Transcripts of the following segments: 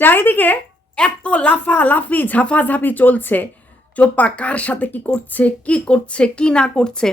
চারিদিকে এত লাফা লাফি ঝাফাঝাফি চলছে। চোপা কার সাথে কি করছে কি করছে, কি না করছে?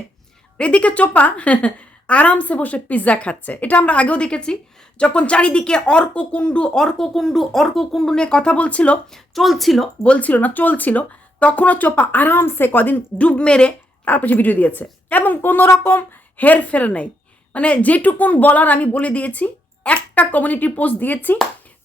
এদিকে চোপা আরামসে বসে পিৎজা খাচ্ছে। এটা আমরা আগেও দেখেছি। যখন চারিদিকে অর্ককুণ্ডু অর্ককুণ্ডু অর্ককুণ্ডু নিয়ে কথা বলছিল, চলছিল, বলছিল না, চলছিল, তখনও চোপা আরামসে কদিন ডুব মেরে তারপর সে ভিডিও দিয়েছে। এবং কোনো রকম হেরফের নেই। মানে যেটুকুন বলার আমি বলে দিয়েছি, একটা কমিউনিটি পোস্ট দিয়েছি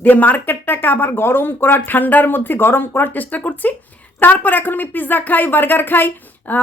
দিয়ে মার্কেটটাকে আবার গরম করার ঠান্ডার মধ্যে গরম করার চেষ্টা করছি। তারপর এখন আমি পিৎজা খাই বার্গার খাই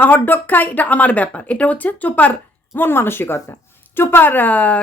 হটডগ খাই, এটা আমার ব্যাপার। এটা হচ্ছে চোপার মন মানসিকতা। চোপার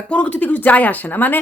কোনো কিছুতে কিছু যায় আসে না। মানে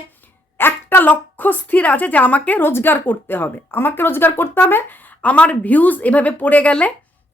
একটা লক্ষ্য স্থির আছে যে আমাকে রোজগার করতে হবে। আমাকে রোজগার করতে হবে। আমার ভিউজ এভাবে পড়ে গেলে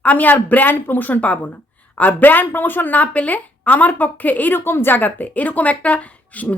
আমি আর ব্র্যান্ড প্রমোশন পাবো না। আর ব্র্যান্ড প্রমোশন না পেলে আমার পক্ষে এইরকম জায়গাতে, এরকম একটা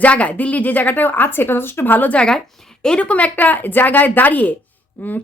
জায়গায় দিল্লি যে জায়গাটা আছে, এটা যথেষ্ট ভালো জায়গায় এইরকম একটা জায়গায় দাঁড়িয়ে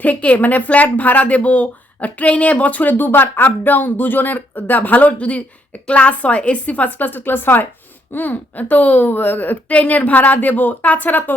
থেকে মানে ফ্ল্যাট ভাড়া দেব ট্রেনে বছরে দুবার আপ ডাউন দুজনের ভালো যদি ক্লাস হয় এসি ফার্স্ট ক্লাসের ক্লাস হয় তো ট্রেনের ভাড়া দেব। তাছাড়া তো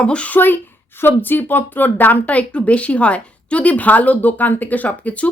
অবশ্যই সবজিপত্রর দামটা একটু বেশি হয়, যদি ভালো দোকান থেকে সব কিছু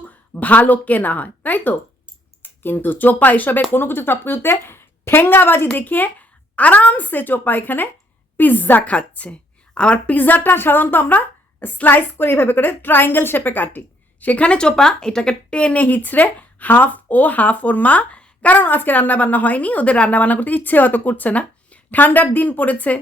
ভালো কেনা হয়, তাই তো? কিন্তু চোপা এসবের কোনো কিছু সব কিছুতে ঠেঙ্গাবাজি দেখিয়ে আরামসে চোপা এখানে পিৎজা খাচ্ছে। আবার পিৎজাটা সাধারণত আমরা স্লাইস করে এভাবে করে ট্রায়াঙ্গেল শেপে কাটি। সেখানে চোপা, এটাকে টেনে হিচড়ে হাফ ও হাফ ওর মা। কারণ আজকে রান্নাবান্না হয়নি, ওদের রান্নাবান্না করতে ইচ্ছে হয়তো করছে না। ঠান্ডার দিন পড়েছে,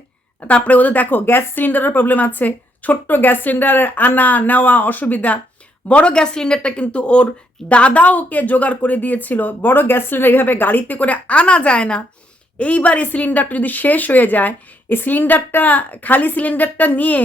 তারপরে ওদের দেখো, গ্যাস সিলিন্ডারের প্রবলেম আছে। ছোট্ট গ্যাস সিলিন্ডারের আনা, নেওয়া অসুবিধা। বড় গ্যাস সিলিন্ডারটা কিন্তু ওর দাদা ওকে জোগাড় করে দিয়েছিল। বড় গ্যাস সিলিন্ডার এইভাবে গাড়িতে করে আনা যায় না। এইবার এই সিলিন্ডারটা যদি শেষ হয়ে যায় এই সিলিন্ডারটা, খালি সিলিন্ডারটা নিয়ে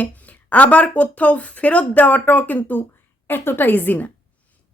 আবার কোথাও ফেরত দেওয়াটাও কিন্তু এতটা ইজি না।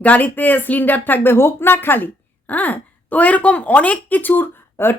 গাড়িতে সিলিন্ডার থাকবে, হোক না খালি হ্যাঁ? তো এরকম অনেক কিছুর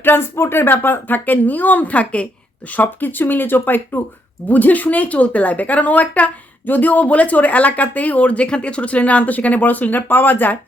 ট্রান্সপোর্টের ব্যাপার থাকে, নিয়ম থাকে, তো সব কিছু মিলে চোপা একটু বুঝে শুনেই চলতে লাগবে। কারণ ও একটা, যদিও ও বলেছে ওর এলাকাতেই, ওর যেখান থেকে ছোটো সিলিন্ডার আনতো, সেখানে বড় সিলিন্ডার পাওয়া যায়,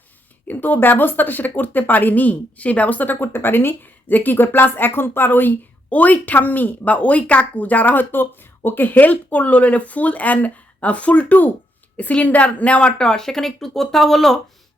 কিন্তু ও ব্যবস্থাটা সেটা করতে পারিনি। সেই ব্যবস্থাটা করতে পারিনি যে কী করে প্লাস এখন তো আর ওই ওই ঠাম্মি বা ওই কাকু যারা হয়তো ওকে হেল্প করল full and full to cylinder নেওয়াটা, সেখানে একটু কোথাও হলো,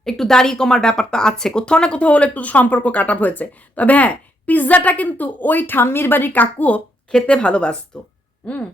একটু দাড়ি কমার ব্যাপারটা আছে। কোথাও না কোথাও হলো একটু সম্পর্ক কাটাপ হয়েছে। তবে হ্যাঁ পিৎজাটা কিন্তু ওই ঠাম্মির বাড়ির কাকুও খেতে ভালোবাসতো। হুম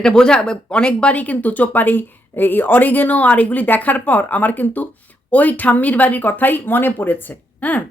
এটা বোঝা, অনেকবারই কিন্তু চোপার এই অরিগেনো আর এগুলি দেখার পর আমার কিন্তু ওই ঠাম্মির বাড়ির কথাই মনে পড়েছে। হ্যাঁ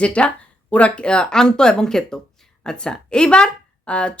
যেটা ওরা আনতো এবং খেত। আচ্ছা এইবার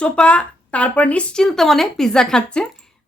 চোপা তারপরে নিশ্চিন্ত মনে পিৎজা খাচ্ছে।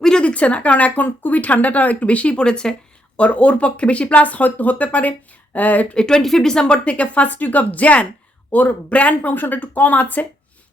ভিডিও দিচ্ছে না, কারণ এখন খুবই ঠান্ডাটা একটু বেশিই পড়েছে। ওর ওর পক্ষে বেশি প্লাস হতে পারে। টোয়েন্টি ফিফ ডিসেম্বর থেকে ফার্স্ট উইক অফ জ্যান ওর ব্র্যান্ড প্রমোশনটা একটু কম আছে।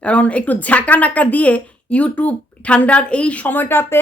কারণ একটু ঝাঁকা নাকা দিয়ে ইউটিউব ঠান্ডার এই সময়টাতে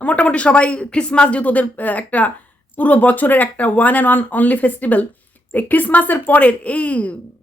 মোটামুটি সবাই ক্রিসমাস যেহেতু ওদের একটা পুরো বছরের একটা one and one only festival এই ক্রিসমাসের পরের এই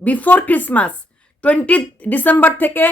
বিফোর ক্রিসমাস টোয়েন্টি ডিসেম্বর থেকে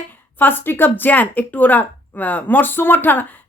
ফার্স্ট উইক অফ জ্যান একটু ওরা আহ, মরশুমও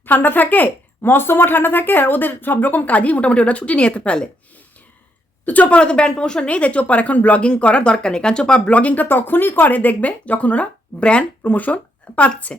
ঠান্ডা থাকে মৌসুমও ঠান্ডা থাকে আর ওদের সব রকম কাজই মোটামুটি ওরা ছুটি নিয়ে ফেলে। তো চোপার হয়তো ব্র্যান্ড প্রমোশন নেই তাই চোপার এখন ব্লগিং করার দরকার নেই কারণ চোপা ব্লগিংটা তখনই করে দেখবে যখন ওরা ব্র্যান্ড প্রমোশন পাচ্ছে।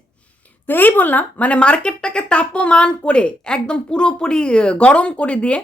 তো এই বললাম মানে মার্কেটটাকে তাপমান করে একদম পুরোপুরি গরম করে দিয়ে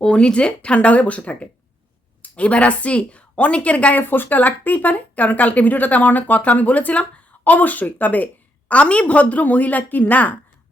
ও নিজে ঠান্ডা হয়ে বসে থাকে। এবার আসছি অনেকের গায়ে ফোসকা লাগতেই পারে, কারণ কালকে ভিডিওটাতে আমার অনেক কথা আমি বলেছিলাম। অবশ্যই, তবে আমি ভদ্র মহিলা কি না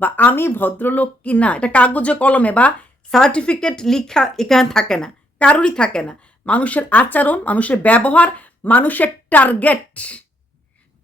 বা আমি ভদ্রলোক কি না, এটা কাগজে কলমে বা সার্টিফিকেট লিখা এখানে থাকে না, কারোরই থাকে না। মানুষের আচরণ, মানুষের ব্যবহার, মানুষের টার্গেট।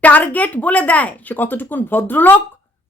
টার্গেট বলে দেয় সে কতটুকুন ভদ্রলোক,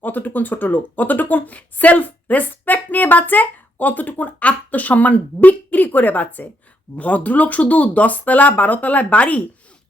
কতটুকুন ছোট লোক, কতটুকুন সেলফ রেসপেক্ট নিয়ে বাঁচে, কতটুকুন আত্মসম্মান বিক্রি করে বাঁচে। ভদ্রলোক শুধু দশতলা, বারোতলায় বাড়ি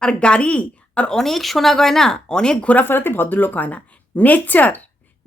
আর গাড়ি আর অনেক সোনা গয়না, অনেক ঘোরাফেরাতে ভদ্রলোক হয় না। Nature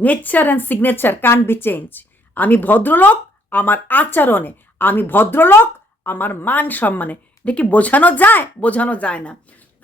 nature and signature can be change আমি ভদ্রলোক, আমার আচরণে। আমি ভদ্রলোক, আমার মান সম্মানে। এটা কি বোঝানো যায়? বোঝানো যায় না।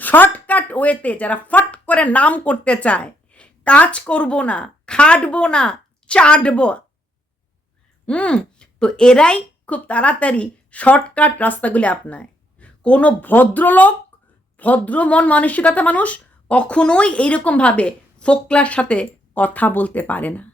শর্টকাট ওয়েতে যারা ফট করে নাম করতে চায়, কাজ করব না, খাটবো না, চাটবো। হুম, তো এরাই খুব তাড়াতাড়ি শর্টকাট রাস্তাগুলি আপনায়। কোনো ভদ্রলোক, ভদ্র মন মানসিকতা মানুষ কখনোই এইরকমভাবে ফোকলার সাথে কথা বলতে পারে না।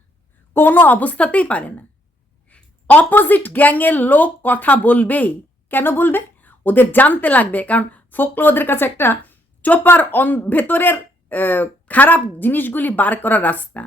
কোনো অবস্থাতেই পারে না। অপোজিট গ্যাংয়ের লোক কথা বলবেই। কেন বলবে? ওদের জানতে লাগবে, কারণ ফোকলো ওদের কাছে একটা চোপার ভেতরের খারাপ জিনিসগুলি বার করার রাস্তা।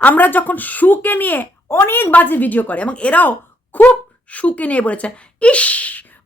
আমরা যখন সুকে নিয়ে অনেক বাজে ভিডিও করে এবং এরাও খুব সুকে নিয়ে বলেছে, ইস,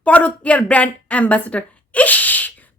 পরকিয়ার ব্র্যান্ড অ্যাম্বাসেডর ইস,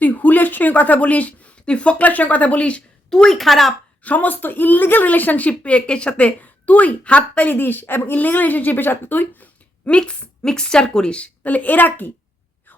তুই হুলের সঙ্গে কথা বলিস, তুই ফোকলার সঙ্গে কথা বলিস, তুই খারাপ, সমস্ত ইলিগাল রিলেশনশিপের সাথে তুই হাততালি দিস এবং ইলিগাল রিলেশনশিপের সাথে তুই মিক্স মিক্সচার করিস। তাহলে এরা কি?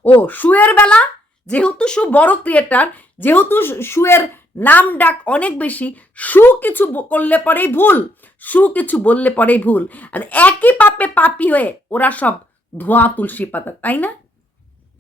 ও, শুয়ের বেলা, যেহেতু সু বড় ক্রিয়েটার যেহেতু শুয়ের নাম ডাক অনেক বেশি, সু কিছু করলে পরেই ভুল, সু কিছু বললে পরেই ভুল। আর একই পাপে পাপি হয়ে ওরা সব ধোঁয়া তুলসী পাতা, তাই না?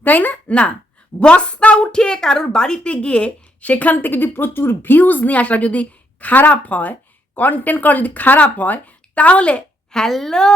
তাই না? না। বস্তা উঠিয়ে কারোর বাড়িতে গিয়ে সেখান থেকে যদি প্রচুর ভিউজ নিয়ে আসা যদি খারাপ হয় কন্টেন্ট করা যদি খারাপ হয়, তাহলে হ্যালো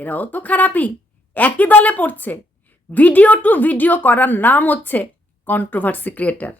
এরাও তো খারাপই। একই দলে পড়ছে। ভিডিও টু ভিডিও করার নাম হচ্ছে কন্ট্রোভার্সি ক্রিয়েটার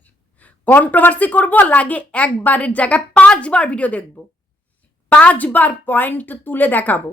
কন্ট্রোভার্সি করব, লাগে একবারের জায়গায় পাঁচবার ভিডিও দেখব। পাঁচবার পয়েন্ট তুলে দেখাবো।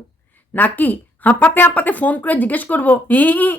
নাকি হাঁপাতে হাঁপাতে ফোন করে জিজ্ঞেস করব, হি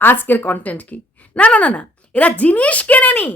আজকের কন্টেন্ট কি? না না না না, এরা জিনিস কেনেনি।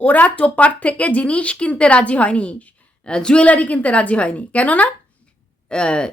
ওরা চোপার থেকে জিনিস কিনতে রাজি হয়নি জুয়েলারি কিনতে রাজি হয়নি। কেননা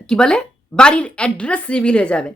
কি বলে, বাড়ির অ্যাড্রেস রিভিল হয়ে যাবে।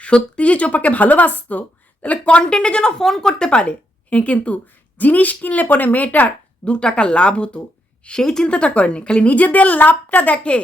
সত্যি যে চোপাকে ভালোবাসতো, তাহলে কন্টেন্টের জন্য ফোন করতে পারে। হ্যাঁ কিন্তু জিনিস কিনলে পরে মেয়েটার দু টাকা লাভ হতো। সেই চিন্তাটা করেনি খালি নিজেদের লাভটা দেখে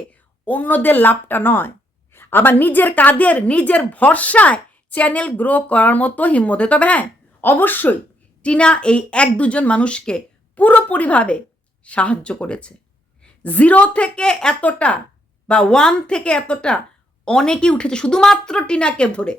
অন্যদের লাভটা নয়। আবার নিজের কাদের, নিজের ভরসায় চ্যানেল গ্রো করার মতো হিম্মতে। তবে হ্যাঁ অবশ্যই টিনা এই এক দুজন মানুষকে পুরোপুরিভাবে সাহায্য করেছে। জিরো থেকে এতটা বা ওয়ান থেকে এতটা অনেকেই উঠেছে, শুধুমাত্র টিনাকে ধরে।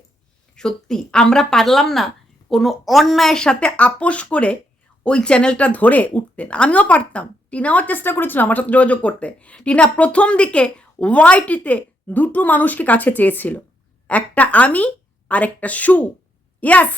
সত্যি, আমরা পারলাম না কোনো অন্যায়ের সাথে আপোষ করে ওই চ্যানেলটা ধরে উঠতেন আমিও পারতাম। টিনাও চেষ্টা করেছিল আমার সাথে যোগাযোগ করতে। টিনা প্রথম দিকে ওয়াইটিতে দুটো মানুষকে কাছে চেয়েছিল। একটা আমি আর একটা শু ইয়াস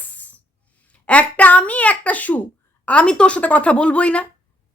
একটা আমি, একটা শু আমি তোর সাথে কথা বলবোই না।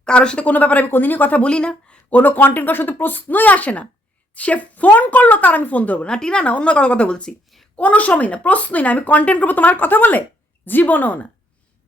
কারোর সাথে কোনো ব্যাপারে আমি কোনোদিনই কথা বলি না। কোনো কন্টেন্ট কারোর সাথে প্রশ্নই আসে না। সে ফোন করল, তার আমি ফোন ধরবো না। টিনা না, অন্য কারও কথা বলছি। কোনো সময় না, প্রশ্নই না। আমি কন্টেন্ট করব তোমার কথা বলে? জীবনও না।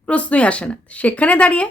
প্রশ্নই আসে না। সেখানে দাঁড়িয়ে,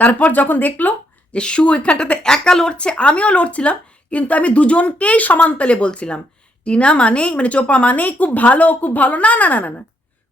তারপর যখন দেখল যে শু এখানটাতে একা লড়ছে, আমিও লড়ছিলাম, কিন্তু আমি দুজনকেই সমানতালে বলছিলাম, টিনা মানেই মানে চোপা মানেই খুব ভালো খুব ভালো, না না না না না।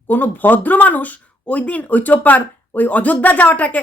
কোনো ভদ্র মানুষ ওই দিন ওই চোপার ওই অযোধ্যা যাওয়াটাকে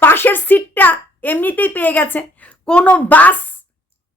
পাশের সিটটা এমনিতেই পেয়ে গেছে। কোনো বাস,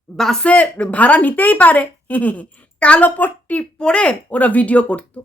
বাসে ভাড়া নিতেই পারে, কালো পট্টি পরে ওরা ভিডিও করতো।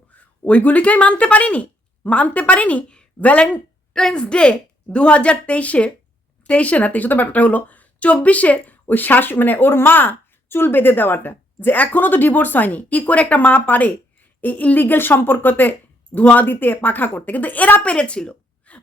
ওইগুলিকে আমি মানতে পারিনি। মানতে পারিনি। ভ্যালেন্টাইন্স ডে দু হাজার তেইশে তেইশে না, তেইশে তো ব্যাপারটা হলো, চব্বিশে ওই শাশ মানে ওর মা চুল বেঁধে দেওয়াটা, যে এখনও তো ডিভোর্স হয়নি, কি করে একটা মা পারে এই ইলিগেল সম্পর্কতে ধোঁয়া দিতে, পাখা করতে? কিন্তু এরা পেরেছিল।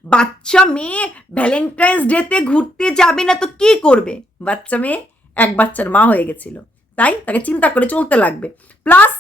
বাচ্চা মেয়ে ভ্যালেন্টাইন্স ডেতে ঘুরতে যাবে না তো কি করবে? বাচ্চা মেয়ে এক বাচ্চার মা হয়ে গেছিল। তাই তাকে চিন্তা করে চলতে লাগবে। প্লাস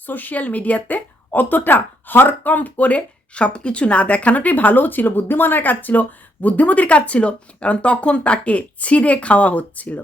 সোশ্যাল মিডিয়াতে অতটা হরকম্প করে সব কিছু না দেখানোটাই ভালোও ছিল, বুদ্ধিমানের কাজ ছিল, বুদ্ধিমতির কাজ ছিল, কারণ তখন তাকে ছিঁড়ে খাওয়া হচ্ছিল।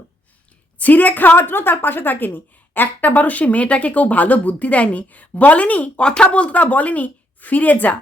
ছিঁড়ে খাওয়ার জন্য তার পাশে থাকেনি। একটা বারো সে মেয়েটাকে কেউ ভালো বুদ্ধি দেয়নি। বলেনি, কথা বলতো তা বলেনি, ফিরে যা।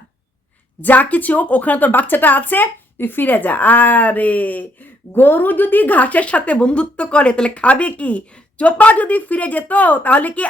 যা কিছু হোক, ওখানে তোর বাচ্চাটা আছে, তুই ফিরে যা। আরে, গরু যদি ঘাসের সাথে বন্ধুত্ব করে, তাহলে খাবে কি? চোপা যদি ফিরে যেত, তাহলে কি?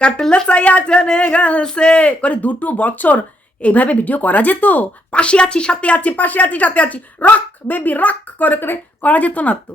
কাটলা সাইয়া করে দুটো বছর এইভাবে ভিডিও করা যেত? পাশে আছি, সাথে আছি, পাশে আছি, সাথে আছি। রক বেবি রক করে করে করা যেত না তো।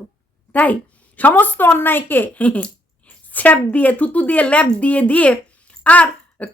তাই সমস্ত অন্যায়কে ছ্যাপ দিয়ে, থুতু দিয়ে, ল্যাপ দিয়ে দিয়ে আর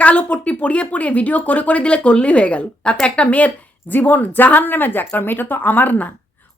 কালো পট্টি পরিয়ে পরিয়ে ভিডিও করে করে দিলে করলেই হয়ে গেল। তাতে একটা মেয়ের জীবন জাহান নেমে যাক, কারণ মেয়েটা তো আমার না।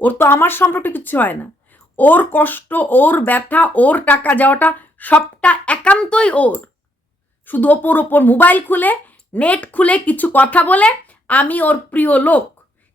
ওর তো আমার সম্পর্কে কিছু হয় না। ওর কষ্ট, ওর ব্যথা, ওর টাকা যাওয়াটা সবটা একান্তই ওর। শুধু ওপর ওপর মোবাইল খুলে নেট খুলে কিছু কথা বলে, আমি ওর প্রিয় লোক।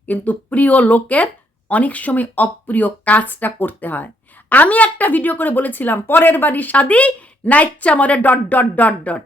কিন্তু প্রিয় লোকের অনেক সময় অপ্রিয় কাজটা করতে হয়। আমি একটা ভিডিও করে বলেছিলাম, পরের বাড়ি শাদি নাইচ্চা মরে ডট ডট ডট ডট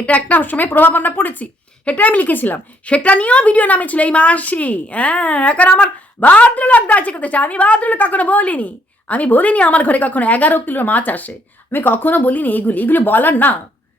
এটা একটা সময় প্রভাব আমরা পড়েছি। সেটাই আমি লিখেছিলাম। সেটা নিয়েও ভিডিও নামেছিল এই মাসি। হ্যাঁ এখন আমার ভদ্রলোক দাঁড়িয়ে করতেছে আমি ভদ্রলোক কখনো বলিনি। আমি বলিনি আমার ঘরে কখনো এগারো কিলো মাছ আসে। আমি কখনো বলিনি এগুলি। এগুলি বলার না,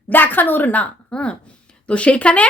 দেখানোর না। হ্যাঁ তো সেইখানে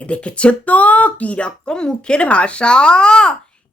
দেখেছ তো কি রকম মুখের ভাষা?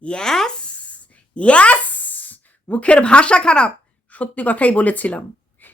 ইয়াস ইয়াস মুখের ভাষা খারাপ, সত্যি কথাই বলেছিলাম।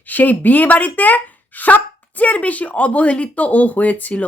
সেই বিয়ে বাড়িতে সবচেয়ে বেশি অবহেলিত ও হয়েছিল।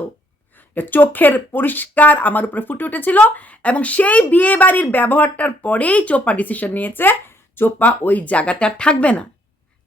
চোখের পরিষ্কার আমার উপরে ফুটে উঠেছিল এবং সেই বিয়ে বাড়ির ব্যবহারটার পরেই চোপা ডিসিশন নিয়েছে। চোপা ওই জায়গাতে আর থাকবে না।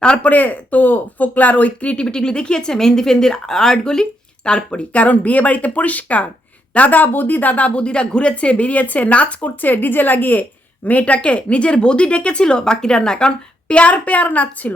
তারপরে তো ফোকলার ওই ক্রিয়েটিভিটিগুলি দেখিয়েছে মেহেন্দি ফেন্দির আর্টগুলি তারপরেই। কারণ বিয়ে বাড়িতে পরিষ্কার। দাদা, বৌদি, দাদা, বৌদিরা ঘুরেছে, বেরিয়েছে, নাচ করছে, ডিজে লাগিয়ে মেয়েটাকে নিজের বৌদি ডেকেছিল, বাকিরা না। কারণ পেয়ার পেয়ার নাচছিল।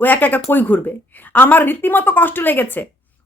ও একা একা কই ঘুরবে? আমার রীতিমতো কষ্ট লেগেছে।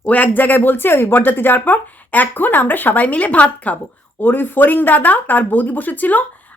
ও এক জায়গায় বলছে, ওই বরযাত্রী যাওয়ার পর এখন আমরা সবাই মিলে ভাত খাব। ওর ওই ফরিং দাদা তার বৌদি বসেছিল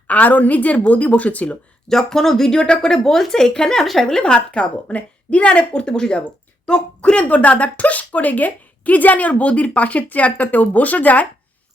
আর ওর নিজের বৌদি বসেছিল। যখন ও ভিডিওটা করে বলছে, এখানে আমরা সবাই মিলে ভাত খাব। মানে ডিনারে করতে বসে যাব। তক্ষুনি তোর দাদা ঠুস করে গিয়ে কি জানি ওর বদির পাশের চেয়ারটাতে ও বসে যায়।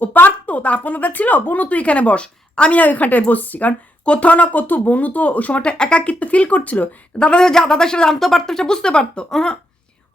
ও পারতো, তা আপন দাদা ছিল? বনু, তুই এখানে বস। আমি না ওইখানটায় বসছি, কারণ কোথাও না কোথাও বনু তো ওই সময়টা একাকিত্ব ফিল করছিল। দাদা যা, দাদার সাথে জানতে পারতো সেটা বুঝতে পারতো।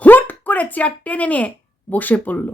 হুট করে চেয়ার টেনে নিয়ে বসে পড়ল।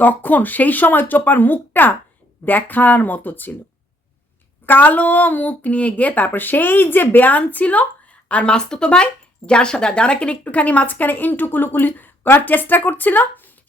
তখন সেই সময় চোপার মুখটা দেখার মতো ছিল। কালো মুখ নিয়ে গিয়ে তারপর সেই যে বেয়ান ছিল, আর মাস্তুতো ভাই, যার সাথে, যারা কিনা একটুখানি মাঝখানে ইন্টু কুলুকুলি করার চেষ্টা করছিল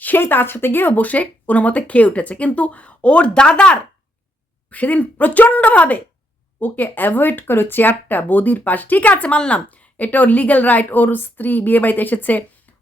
সেই তার সাথে গিয়ে বসে কোনো মতে খেয়ে উঠেছে। কিন্তু ওর দাদার সেদিন প্রচণ্ডভাবে ওকে অ্যাভয়েড করে চেয়ারটা, বৌদির পাশ, ঠিক আছে, মানলাম, এটা ওর লিগ্যাল রাইট ওর স্ত্রী বিয়ে বাড়িতে এসেছে,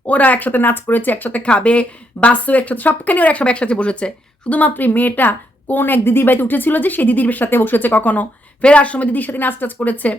ওরা একসাথে নাচ করেছে, একসাথে খাবে বাসও একসাথে সবখানে ওরা একসাথে একসাথে বসেছে। শুধুমাত্র এই মেয়েটা কোন এক দিদির বাড়িতে উঠেছিল যে সেই দিদির সাথে বসেছে কখনো। ফেরার সময় দিদির সাথে নাচ টাচ করেছে।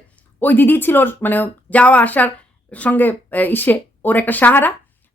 ওই দিদি ছিল মানে যাওয়া আসার সঙ্গে ইসে, ওর একটা সাহারা।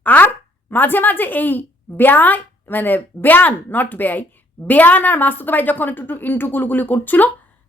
আর মাঝে মাঝে এই ব্যয় মানে বেয়ান নট ব্যয় বেয়ান আর মাস্তুতো ভাই যখন একটু ইন্টু কুলুকুলি করছিল,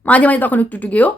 মাঝে মাঝে তখন একটু একটু গিয়েও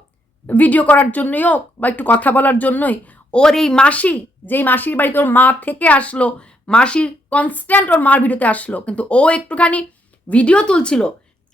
ভিডিও করার জন্যই হোক বা একটু কথা বলার জন্যই, ওর এই মাসি, যেই মাসির বাড়িতে ওর মা থেকে আসলো, মাসির কনস্ট্যান্ট ওর মার ভিডিওতে আসলো, কিন্তু ও একটুখানি ভিডিও তুলছিল,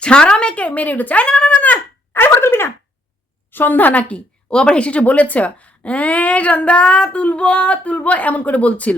ছাড়া মেকে, মেরে উঠেছে। না না না না, আয় ফটো তুলবি না। সন্ধ্যা নাকি, ও আবার হেসে হেসে বলেছে, এ সন্ধ্যা, তুলবো তুলবো, এমন করে বলছিল।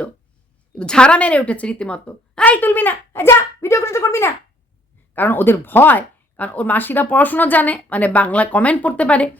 ঝাড়া মেরে উঠেছে রীতিমতো। এই, তুলবি না। যা ভিডিও করতে করবি না। কারণ ওদের ভয়, কারণ ওর মাসিরা পড়াশোনা জানে মানে বাংলা কমেন্ট পড়তে পারে।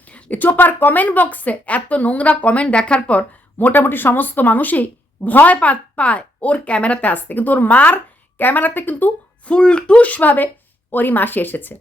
চোপার কমেন্ট বক্সে এত নোংরা কমেন্ট দেখার পর মোটামুটি সমস্ত মানুষই ভয় পা- পায় ওর ক্যামেরাতে আসতে। কিন্তু ওর মার ক্যামেরাতে কিন্তু ফুলটুসভাবে ওরই মাসি এসেছে।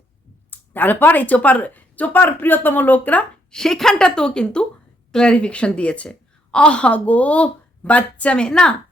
তারপর এই চোপার চোপার প্রিয়তম লোকরা সেখানটাতেও কিন্তু ক্লারিফিকেশন দিয়েছে। আহা গো, বাচ্চা মেয়ে, না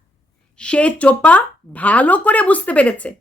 সে চোপা ভালো করে বুঝতে পেরেছে।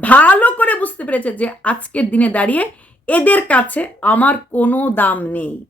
ভালো করে বুঝতে পেরেছে যে আজকের দিনে দাঁড়িয়ে এদের কাছে আমার কোনো দাম নেই।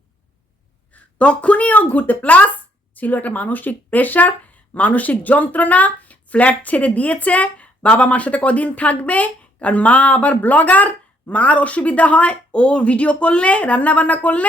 তখনই ও ঘুরতে, প্লাস ছিল একটা মানসিক প্রেশার মানসিক যন্ত্রণা ফ্ল্যাট ছেড়ে দিয়েছে। বাবা মার সাথে কদিন থাকবে, কারণ মা আবার ব্লগার মার অসুবিধা হয়, ও ভিডিও করলে রান্না বান্না করলে,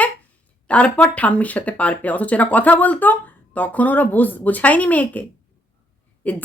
তারপর ঠাম্মির সাথে পারবে অথচ এরা কথা বলতো, তখন ওরা বুঝ- বোঝায়নি মেয়েকে।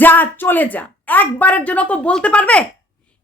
যে চলে যা। একবারের জন্য তো বলতে পারবে?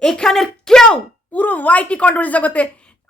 এখানের কেউ পুরো ওয়াইটি কন্ট্রোল জগতে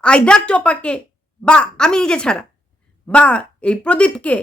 আইদার চোপাকে বা আমি নিজে ছাড়া বা এই প্রদীপকে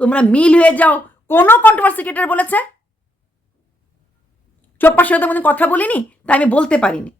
তোমরা মিল হয়ে যাও, কোনো কন্ট্রোভার্সি ক্রিয়েটার বলেছে? চোপার সাথে কোনো কথা বলিনি, তাই আমি বলতে পারিনি।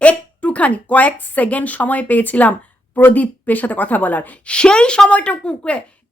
একটুখানি, কয়েক সেকেন্ড সময় পেয়েছিলাম প্রদীপের সাথে কথা বলার। সেই সময়টা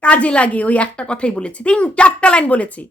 কাজে লাগে ওই একটা কথাই বলেছি, তিন চারটা লাইন বলেছি।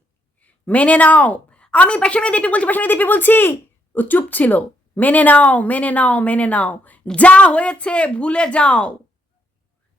মেনে নাও। আমি পেছনে দেপি বলছি পেছনে দেপি বলছি। ও চুপ ছিল। মেনে নাও মেনে নাও মেনে নাও। যা হয়েছে, ভুলে যাও।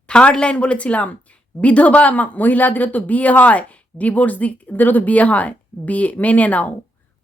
থার্ড লাইন বলেছিলাম, বিধবা মহিলাদেরও তো বিয়ে হয় ডিভোর্স দিদেরও তো বিয়ে হয়, বিয়ে, মেনে নাও।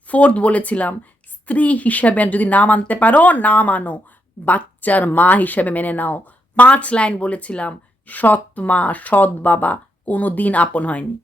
ফোর্থ বলেছিলাম, স্ত্রী হিসাবে যদি না মানতে পারো, না মানো। বাচ্চার মা হিসাবে মেনে নাও। পাঁচ লাইন বলেছিলাম, সৎ মা, সৎ বাবা কোনো দিন আপন হয়নি।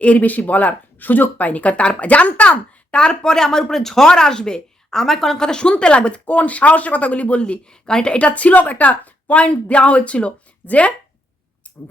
এর বেশি বলার সুযোগ পাইনি। কারণ তার জানতাম, তারপরে আমার উপরে ঝড় আসবে। আমার অনেক কথা শুনতে লাগবে। কোন সাহসের কথাগুলি বললি? কারণ এটা এটা ছিল একটা পয়েন্ট দেওয়া হয়েছিল যে,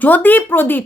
যদি প্রদীপ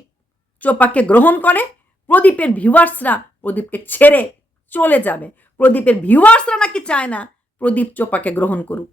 চোপাকে গ্রহণ করে, প্রদীপের ভিউয়ার্সরা প্রদীপকে ছেড়ে চলে যাবে। প্রদীপের ভিউয়ার্সরা নাকি চায় না প্রদীপ চোপাকে গ্রহণ করুক।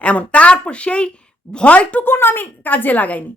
এমন। তারপর সেই ভয়টুকুন আমি কাজে লাগাইনি।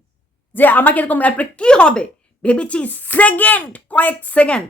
যে আমাকে এরকম এরপরে কি হবে? ভেবেছি সেকেন্ড কয়েক সেকেন্ড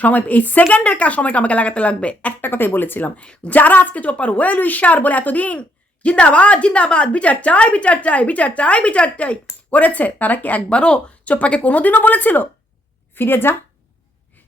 সময়, এই সেকেন্ডের কাজ সময়টা আমাকে লাগাতে লাগবে। একটা কথাই বলেছিলাম। যারা আজকে চোপার ওয়েল উইশার বলে এতদিন জিন্দাবাদ জিন্দাবাদ, বিচার চাই বিচার চাই বিচার চাই বিচার চাই করেছে, তারা কি একবারও চোপ্পাকে কোনোদিনও বলেছিল? ফিরে যা।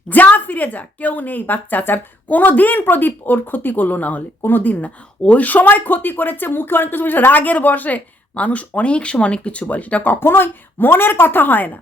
যা ফিরে যা, কেউ নেই বাচ্চা চার কোনো দিন প্রদীপ ওর ক্ষতি করল না হলে কোনো দিন না। ওই সময় ক্ষতি করেছে, মুখে অনেক কিছু রাগের বসে। মানুষ অনেক সময় অনেক কিছু বলে, সেটা কখনোই মনের কথা হয় না।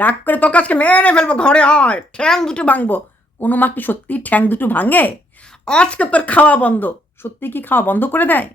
রাগ করে তোকে আজকে মেরে ফেলব, ঘরে হয় ঠ্যাং দুটো ভাঙবো। কোনো মা কি সত্যি ঠ্যাং দুটো ভাঙে? আজকে তোর খাওয়া বন্ধ। সত্যি কি খাওয়া বন্ধ করে দেয়?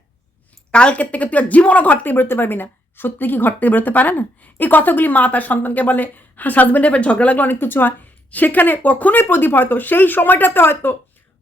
কালকের থেকে তুই আর জীবনও ঘর থেকে বেরোতে পারবি না। সত্যি কি ঘর থেকে বেরোতে পারে না? এই কথাগুলি মা তার সন্তানকে বলে হাজব্যান্ডের ঝগড়া লাগলে অনেক কিছু হয়। সেখানে কখনোই প্রদীপ হয়তো, সেই সময়টাতে হয়তো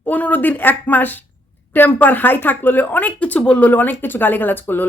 পনেরো দিন, এক মাস টেম্পার হাই থাকল অনেক কিছু বলল অনেক কিছু গালিগালাজ করল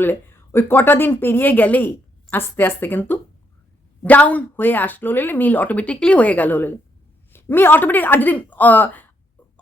ওই কটা দিন পেরিয়ে গেলেই আস্তে আস্তে কিন্তু ডাউন হয়ে আসলো হলে মিল অটোমেটিকলি হয়ে গেল হলে মিল অটোমেটিক আর যদি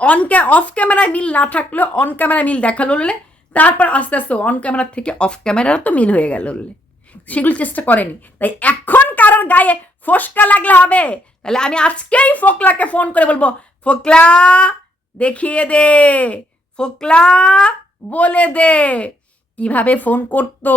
অন অফ ক্যামেরায় মিল না থাকলেও অন ক্যামেরায় মিল দেখাল হলে তারপর আস্তে আস্তে অন ক্যামেরা থেকে অফ ক্যামেরার তো মিল হয়ে গেল হলে সেগুলো চেষ্টা করেনি। তাই এখন কারোর গায়ে ফসকা লাগলে হবে। তাহলে আমি আজকেই ফোকলাকে ফোন করে বলব, ফোকলা, দেখিয়ে দে, ফোকলা, বলে দে। কীভাবে ফোন করতো,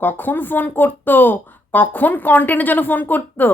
কখন ফোন করতো কখন কন্টেন্টের জন্য ফোন করতো?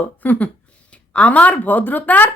আমার ভদ্রতার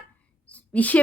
ইসে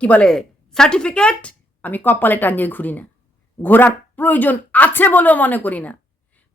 কি বলে সার্টিফিকেট আমি কপালে টাঙিয়ে ঘুরি না। ঘোরার প্রয়োজন আছে বলেও মনে করি না।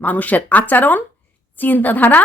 মানুষের আচরণ, চিন্তাধারা,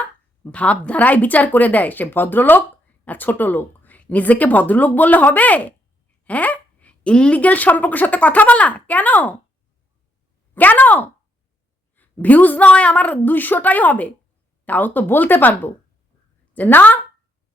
ভাবধারায় বিচার করে দেয় সে ভদ্রলোক না ছোট লোক। নিজেকে ভদ্রলোক বললে হবে? হ্যাঁ? ইলিগেল সম্পর্কের সাথে কথা বলা? কেন? কেন? ভিউজ নয় আমার দুইশোটাই হবে। তাও তো বলতে পারব যে না,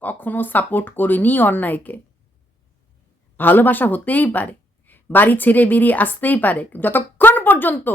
কখনো সাপোর্ট করিনি অন্যায়কে। ভালোবাসা হতেই পারে, বাড়ি ছেড়ে বেরিয়ে আসতেই পারে, যতক্ষণ পর্যন্ত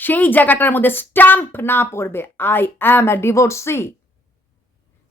সেই জায়গাটার মধ্যে স্ট্যাম্প না পড়বে I am a divorcee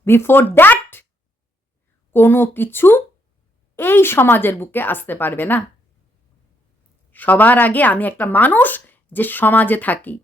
before that কোনো কিছু এই সমাজের বুকে আসতে পারবে না। সবার আগে আমি একটা মানুষ যে সমাজে থাকি,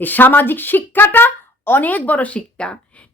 এই সামাজিক শিক্ষাটা অনেক বড় শিক্ষা।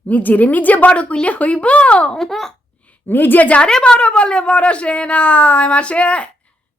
নিজের নিজে বড় কইলে হইব। নিজে যারে বড় বলে বড় সে নয় মাসে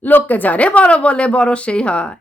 লোককে যারে বড় বলে বড় সেই হয়।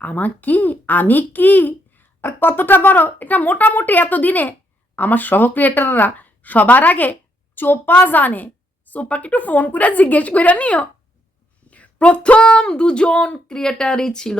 আমার কি? আমি কি? আর কতটা বড়? এটা মোটামুটি এতদিনে আমার সহক্রিয়েটাররা সবার আগে চোপা জানে। চোপাকে একটু ফোন করে জিজ্ঞেস করে নিও। প্রথম দুজন ক্রিয়েটারই ছিল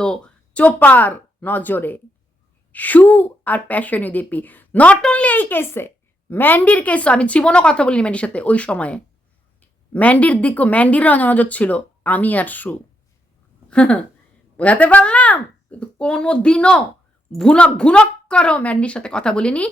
চোপার নজরে। শু আর প্যাশনি দেপি। নট অনলি এই কেসে ম্যান্ডির কেসও আমি জীবনও কথা বলিনি ম্যান্ডির সাথে ওই সময়ে। ম্যান্ডির দিকও ম্যান্ডির নজর ছিল আমি আর শু বোঝাতে পারলাম? কিন্তু কোনো দিনও ভুনক ঘুনক করো ম্যান্ডির সাথে কথা বলিনি,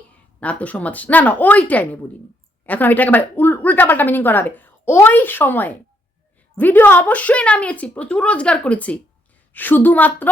না তো সোমনাথ না না, ওই টাইমে বলিনি। এখন আমি এটাকে উল্টা পাল্টা মিনিং করাবে। ওই সময়ে ভিডিও অবশ্যই নামিয়েছি, প্রচুর রোজগার করেছি। শুধুমাত্র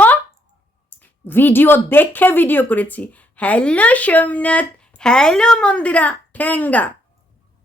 ভিডিও দেখে ভিডিও করেছি। হ্যালো সোমনাথ, হ্যালো মন্দিরা, ঠেঙ্গা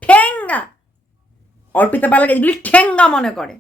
ঠেঙ্গা। অর্পিতা পালাকে এগুলি ঠেঙ্গা মনে করে।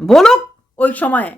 বলুক ওই সময়ে,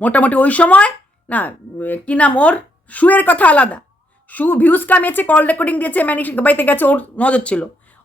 মোটামুটি ওই সময়, না, কি নাম ওর? শুয়ের কথা আলাদা। শু ভিউজ কামিয়েছে, কল রেকর্ডিং দিয়েছে ম্যানিক বাড়িতে গেছে, ওর নজর ছিল।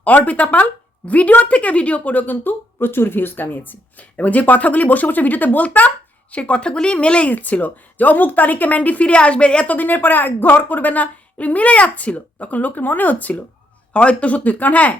অর্পিতা পাল ভিডিও থেকে ভিডিও করেও কিন্তু প্রচুর ভিউজ কামিয়েছে। এবং যে কথাগুলি বসে বসে ভিডিওতে বলতাম সেই কথাগুলি মেলে যাচ্ছিল যে অমুক তারিখে ম্যান্ডি ফিরে আসবে, এতদিনের পরে ঘর করবে না, এগুলি মিলে যাচ্ছিল। তখন লোকের মনে হচ্ছিল, হয়তো সত্যি, কারণ হ্যাঁ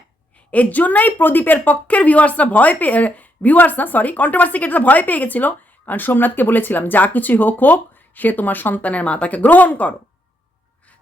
এর জন্যই প্রদীপের পক্ষের ভিউয়ার্সরা ভয় পেয়ে ভিউয়ার্স না সরি কন্ট্রোভার্সি কেটে ভয় পেয়ে গেছিল। কারণ সোমনাথকে বলেছিলাম, যা কিছুই হোক হোক, সে তোমার সন্তানের মা, তাকে গ্রহণ করো।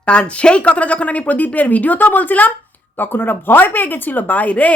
তার সেই কথাটা যখন আমি প্রদীপের ভিডিওতেও বলছিলাম, তখন ওরা ভয় পেয়ে গেছিল বাইরে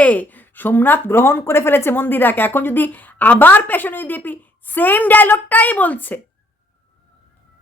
সোমনাথ গ্রহণ করে ফেলেছে মন্দিরাকে এখন যদি আবার পেশনে দেপি সেম ডায়লগটাই বলছে।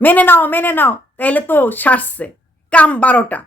মেনে নাও মেনে নাও, তাইলে তো সারছে। কাম বারোটা।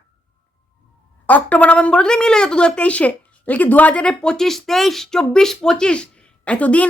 অক্টোবর নভেম্বর যদি মিলে যেত দু হাজার তেইশে কি দু হাজারে পঁচিশ, তেইশ, চব্বিশ, পঁচিশ এতদিন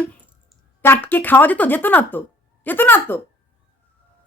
কাটকে খাওয়া যেত? যেত না তো। যেত না তো।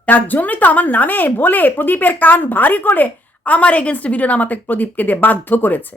তার জন্যই তো আমার নামে বলে প্রদীপের কান ভারী করে আমার এগেনস্ট ভিডিও নামাতে প্রদীপকে দিয়ে বাধ্য করেছে।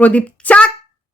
প্রদীপ চাক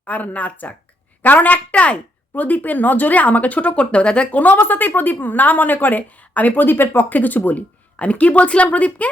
আর না চাক। কারণ একটাই প্রদীপের নজরে আমাকে ছোট করতে হবে। যাতে কোনো অবস্থাতেই প্রদীপ না মনে করে, আমি প্রদীপের পক্ষে কিছু বলি। আমি কি বলছিলাম প্রদীপকে?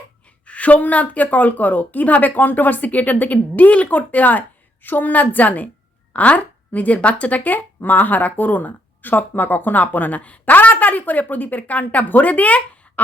সোমনাথকে কল করো। কীভাবে কন্ট্রোভার্সি ক্রিয়েটারদেরকে ডিল করতে হয়, সোমনাথ জানে। আর নিজের বাচ্চাটাকে মা হারা করো না। সৎ মা কখনো আপনা না। তাড়াতাড়ি করে প্রদীপের কানটা ভরে দিয়ে,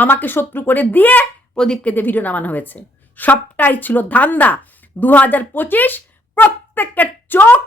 আমাকে শত্রু করে দিয়ে প্রদীপকে দিয়ে ভিডিও নামানো হয়েছে। সবটাই ছিল ধান্দা। দু হাজার পঁচিশ প্রত্যেকটা চোখ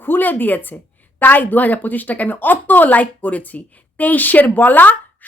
খুলে দিয়েছে। তাই দু হাজার পঁচিশটাকে আমি অত লাইক করেছি। তেইশের বলা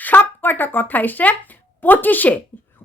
সব কয়টা কথা এসে পঁচিশে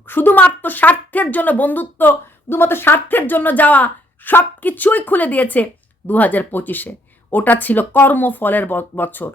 শুধুমাত্র স্বার্থের জন্য বন্ধুত্ব, শুধুমাত্র স্বার্থের জন্য যাওয়া সব কিছুই খুলে দিয়েছে দু হাজার পঁচিশে। ওটা ছিল কর্মফলের বছর।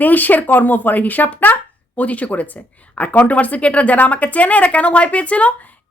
তেইশের কর্মফলের হিসাবটা পঁচিশে করেছে। আর কন্ট্রোভার্সি ক্রিয়েটার যারা আমাকে চেনে, এরা কেন ভয় পেয়েছিল?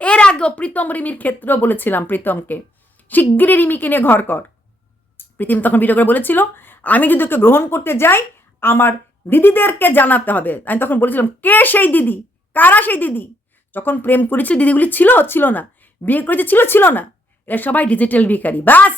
এর আগেও প্রীতম রিমির ক্ষেত্রেও বলেছিলাম প্রীতমকে। শিগগিরই রিমিকে নিয়ে ঘর কর। প্রীতিম তখন ভিডিও করে বলেছিল, আমি যদি ওকে গ্রহণ করতে যাই, আমার দিদিদেরকে জানাতে হবে। আমি তখন বলেছিলাম, কে সেই দিদি? কারা সেই দিদি? যখন প্রেম করেছিল, দিদিগুলি ছিল ছিল না। বিয়ে করেছে, ছিল ছিল না। এরা সবাই ডিজিটাল ভিখারি, বাস!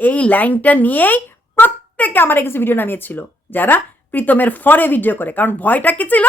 এই লাইনটা নিয়েই প্রত্যেকে আমার কাছে ভিডিও নামিয়েছিল, যারা প্রীতমের ফরে ভিডিও করে। কারণ ভয়টা কি ছিল?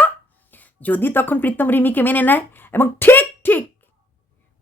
যদি তখন প্রীতম রিমিকে মেনে নেয় এবং ঠিক ঠিক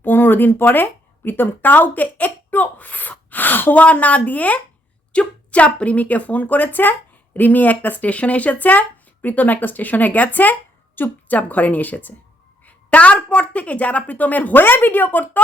পনেরো দিন পরে প্রীতম কাউকে একটু হাওয়া না দিয়ে চুপচাপ রিমিকে ফোন করেছে। রিমি একটা স্টেশনে এসেছে, প্রীতম একটা স্টেশনে গেছে, চুপচাপ ঘরে নিয়ে এসেছে। তারপর থেকে যারা প্রীতমের হয়ে ভিডিও করত,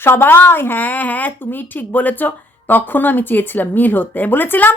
সবাই হ্যাঁ হ্যাঁ তুমি ঠিক বলেছ। তখনও আমি চেয়েছিলাম মিল হতে। বলেছিলাম,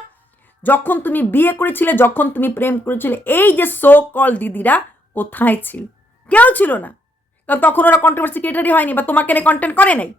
যখন তুমি বিয়ে করেছিলে, যখন তুমি প্রেম করেছিলে, এই যে সো কল দিদিরা কোথায় ছিল? কেউ ছিল না। কারণ তখন ওরা কন্ট্রোভার্সি ক্রিয়েটারই হয়নি বা তোমাকে নিয়ে কন্টেন্ট করে নাই।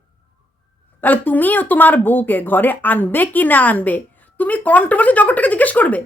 তাহলে তুমিও তোমার বউকে ঘরে আনবে কি না আনবে? তুমি কন্ট্রোভার্সি জগৎটাকে জিজ্ঞেস করবে।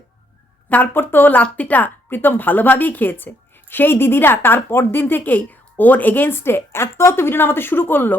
তারপর তো লাত্তিটা প্রীতম ভালোভাবেই খেয়েছে। সেই দিদিরা তার পর দিন থেকেই ওর এগেনস্টে এত এত ভিডিও নামাতে শুরু করল।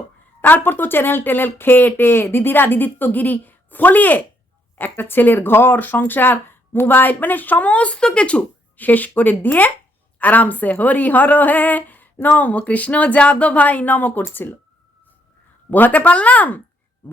তারপর তো চ্যানেল খেয়ে টে দিদিরা দিদিত্বগিরি ফলিয়ে একটা ছেলের ঘর, সংসার মোবাইল মানে সমস্ত কিছু শেষ করে দিয়ে আরামসে হরি হর হে নম কৃষ্ণ যাদব ভাই নম করছিল। বোঝাতে পারলাম?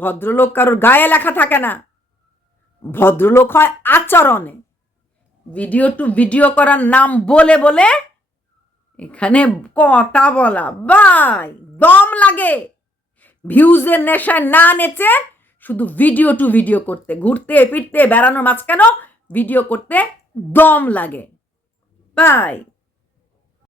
ভদ্রলোক কারোর গায়ে লেখা থাকে না। ভদ্রলোক হয় আচরণে। ভিডিও টু ভিডিও করার নাম বলে বলে এখানে কথা বলা? বাই, দম লাগে। ভিউজের নেশায় না নেচে শুধু ভিডিও টু ভিডিও করতে। ঘুরতে, ফিরতে, বেড়ানোর মাঝখানেও ভিডিও করতে দম লাগে। বাই।